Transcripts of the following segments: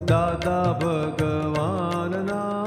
દાદા ભગવાનના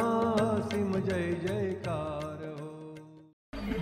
સિમ જય જયકાર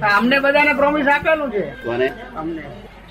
અમને બધાને પ્રોમિસ આપેલું છે? કોને? અમને.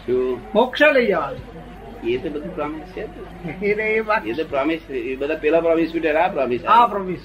શું? મોક્ષ લઈ જવાનું. એ તો બધું પ્રોમિસ છે એ તો પ્રોમિસ એ બધા પેલા પ્રોમિસ છૂટે આ પ્રોમિસ આ પ્રોમિસ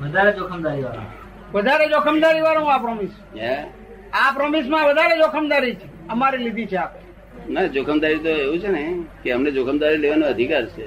વધારે જોખમદારી વાળા વધારે જોખમદારી વાળું આ પ્રોમિસ હે? આ પ્રોમિસમાં વધારે જોખમદારી છે. અમારે લીધી છે આપણે ના જોખમદારી તો એવું છે ને કે અમને જોખમદારી લેવાનો અધિકાર છે?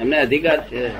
અમને અધિકાર છે.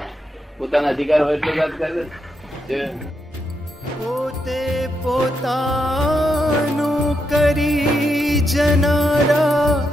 પોતાના અધિકાર હોય એટલે વાત કરે પોતે પોતાનું કરી જનારા.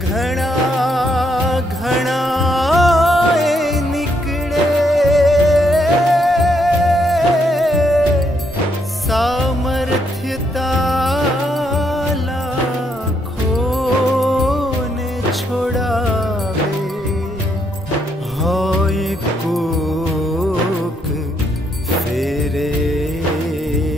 ઘણા ઘણા નીકળે. સામર્થ્યતા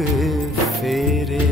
કોક ફેરે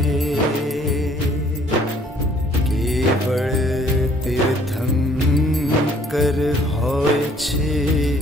કેવળ તીર્થંકર હોય છે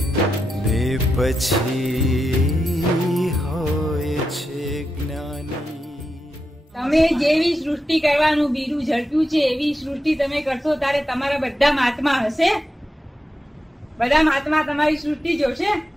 ને પછી હોય છે જ્ઞાની તમે જેવી સૃષ્ટિ કરવાનું બીરું ઝડપ્યું છે, એવી સૃષ્ટિ તમે કરશો ત્યારે તમારા બધા મહાત્મા હશે. બધા મહાત્મા તમારી સૃષ્ટિ જોશે.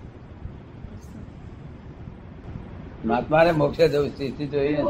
મહાત્માને મોક્ષે જવું સ્થિતિ જોઈએ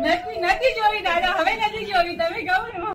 નથી નથી જોવી દાદા. હવે નથી જોવી તમે કહો